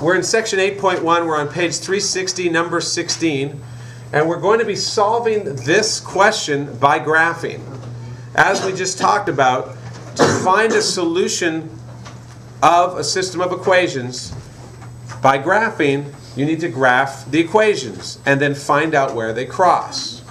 We're in section 8.1, we're on page 360, number 16, and we're going to be solving this question by graphing. As we just talked about, to find a solution of a system of equations, by graphing, you need to graph the equations and then find out where they cross.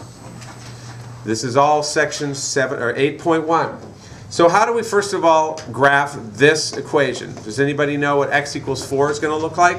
This is all section 7 or 8.1. So how do we first of all graph this equation? Does anybody know what x equals 4 is going to look like?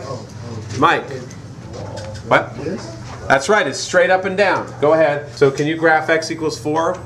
Mike. What? That's right, it's straight up and down. Go ahead. So can you graph x equals 4?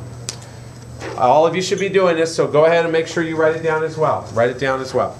All of you should be doing this, so go ahead and make sure you write it down as well. Write it down as well.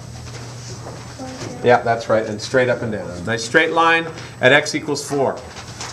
Yeah, that's right, and straight up and down. Nice straight line at x equals 4.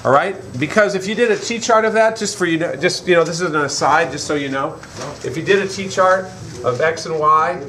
All right? Because if you did a t-chart of that, just for you just you know, this is an aside, just so you know. If you did a t-chart of x and y,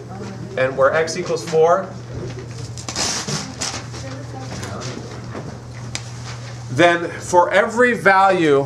and where x equals 4, then for every value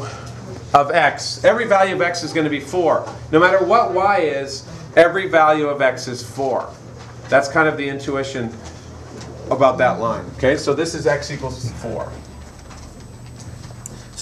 of x, every value of x is going to be 4. No matter what y is, every value of x is 4. That's kind of the intuition about that line. Okay, so this is x equals 4.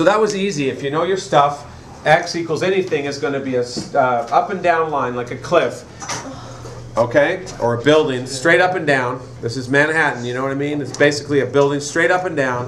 So that was easy. If you know your stuff, x equals anything is going to be a uh, up and down line like a cliff. Okay? Or a building straight up and down. This is Manhattan, you know what I mean? It's basically a building straight up and down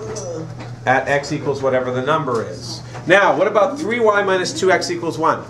at x equals whatever the number is. Now, what about 3y minus 2x equals 1?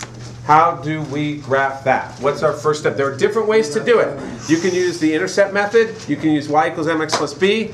How do we graph that? What's our first step? There are different ways to do it. You can use the intercept method. You can use y equals mx plus b.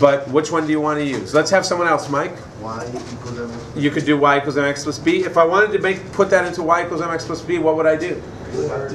But which one do you want to use? Let's have someone else, Mike. Y equals mx. You could do y equals mx plus b. If I wanted to make put that into y equals mx plus b, what would I do?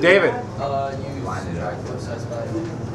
David, Uh, you subtract both sides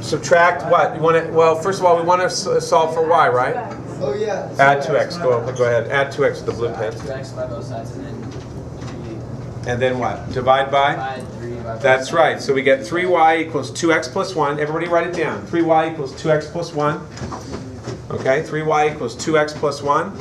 subtract what? You want to? Well, first of all, we want to solve for y, right? Oh yeah. Add 2x. Go go ahead. Add 2x with the blue pen. two x by both sides and then And then what? Divide by. three That's right. So we get 3y equals 2x plus 1. Everybody write it down. 3y equals 2x plus 1. Okay, 3y equals 2x plus 1.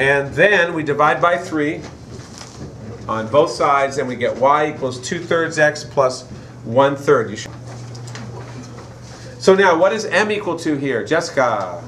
And then we divide by 3 on both sides, and we get y equals 2 thirds x plus 1 third. You should. So now, what is m equal to here? Jessica,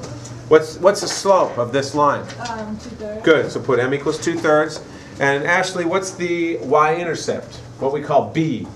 what's, what's the slope of this line? Um, two thirds. Good, so put m equals 2 thirds. And Ashley, what's the y-intercept? What we call b?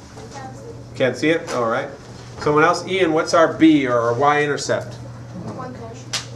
Can't see it? All right. Someone else? Ian, what's our b or our y-intercept?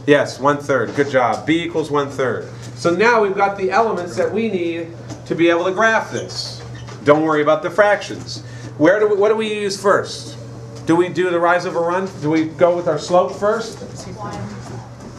One. Yes, one third. Good job. b equals one third. So now we've got the elements that we need to be able to graph this. Don't worry about the fractions. Where do we, what do we use first? Do we do the rise over run? Do we go with our slope first?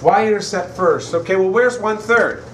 Y-intercept first. Okay, well, where's one third?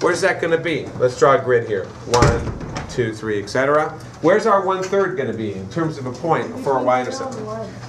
Where's that going to be? Let's draw a grid here. One, two, three, etc. Where's our one third going to be in terms of a point for our y-intercept?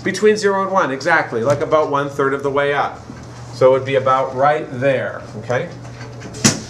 Between 0 and 1, exactly, like about one third of the way up. So it would be about right there, okay?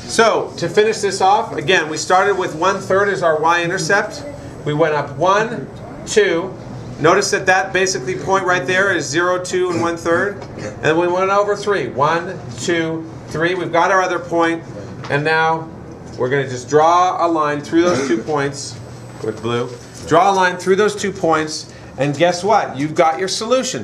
So to finish this off, again, we started with one third as our y-intercept. We went up one, two. Notice that that basically point right there is 0, 2, and one third. And we went over three. One, two, three. We've got our other point. point, and now we're going to just draw a line through those two points with blue. Draw a line through those two points, and guess what? You've got your solution.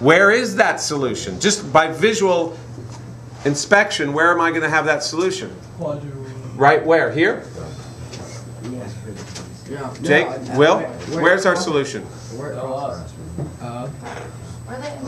Where is that solution? Just by visual inspection, where am I going to have that solution? Right where? Here? Yeah. Jake? Will? where- where- Where's our solution? Where- Go up. Are they?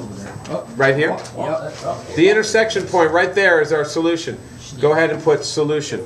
Oh. Right here? Yep. Oh, The intersection point right there is our solution. Go ahead and put solution.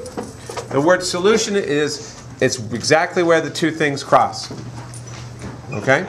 The word solution is, it's exactly where the two things cross. Okay?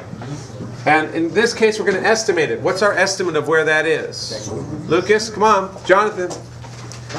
And in this case, we're going to estimate it. What's our estimate of where that is? Lucas, come on. Jonathan.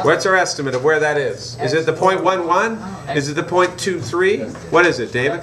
What's our estimate of where that is? Is it the point one one? Is it the point two three? What is it, David?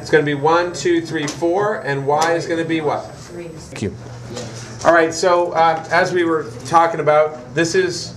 It's going to be 1, 2, 3, 4, and y is going to be what? Thank you. All right, so uh, as we were talking about, this is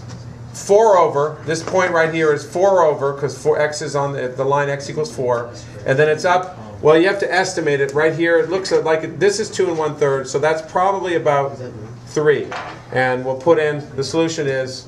4 over. This point right here is 4 over because 4x is on the, the line x equals 4. And then it's up. Well, you have to estimate it. Right here, it looks like it, this is 2 and 1 third, so that's probably about 3. And we'll put in, the solution is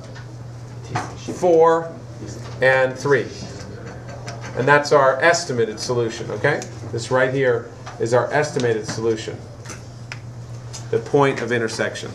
4 and 3. And that's our estimated solution, okay? This right here is our estimated solution. the point of intersection.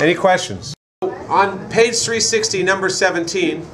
Any questions? On page 360, number 17,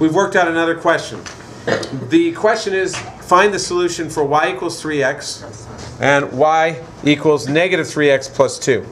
we've worked out another question. The question is find the solution for y equals 3x and y equals negative 3x plus 2.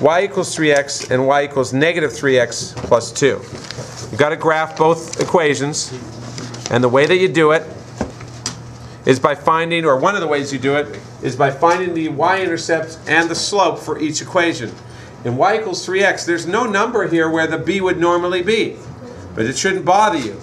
y equals 3x and y equals negative 3x plus 2. You've got to graph both equations, and the way that you do it is by finding, or one of the ways you do it, is by finding the y-intercept and the slope for each equation. In y equals 3x, there's no number here where the b would normally be, but it shouldn't bother you.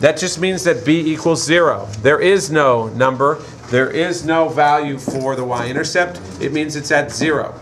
That just means that b equals 0. There is no number, there is no value for the y-intercept. It means it's at 0.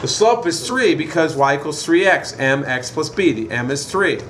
The slope is 3 because y equals 3x, mx plus b. The m is 3.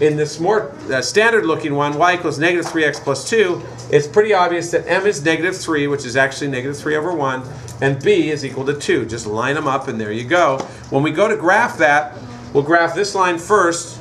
In this more uh, standard looking one, y equals negative 3x plus 2, it's pretty obvious that m is negative 3, which is actually negative 3 over 1, and b is equal to 2. Just line them up and there you go. When we go to graph that, we'll graph this line first.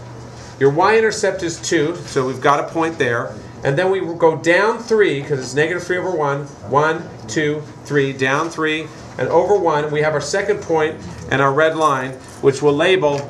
Your y-intercept is 2, so we've got a point there. And then we go down 3, because it's negative 3 over 1. 1, 2, 3, down 3, and over 1. We have our second point and our red line, which we'll label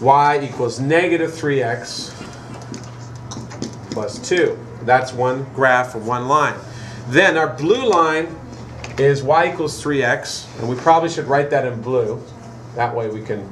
y equals negative 3x plus 2. That's one graph of one line. Then our blue line is y equals 3x, and we probably should write that in blue. That way we can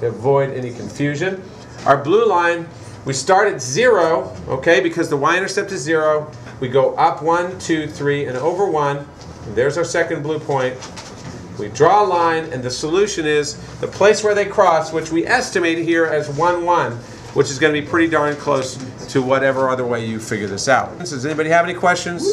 avoid any confusion. Our blue line, we start at 0, okay, because the y-intercept is 0. We go up 1, 2, 3, and over 1. And there's our second blue point. We draw a line, and the solution is the place where they cross, which we estimate here as 1, 1, which is going to be pretty darn close to whatever other way you figure this out. Does anybody have any questions?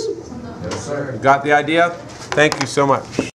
Yes, sir. Got the idea? Thank you so much.